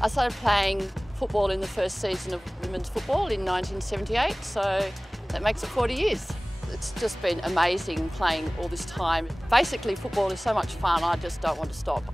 I started playing football in the first season of women's football in 1978, so that makes it 40 years. It's just been amazing playing all this time. Basically, football is so much fun, I just don't want to stop.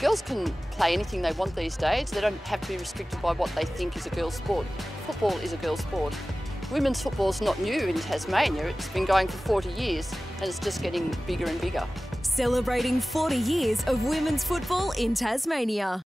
Girls can play anything they want these days. They don't have to be restricted by what they think is a girl's sport. Football is a girl's sport. Women's football is not new in Tasmania. It's been going for 40 years and it's just getting bigger and bigger. Celebrating 40 years of women's football in Tasmania.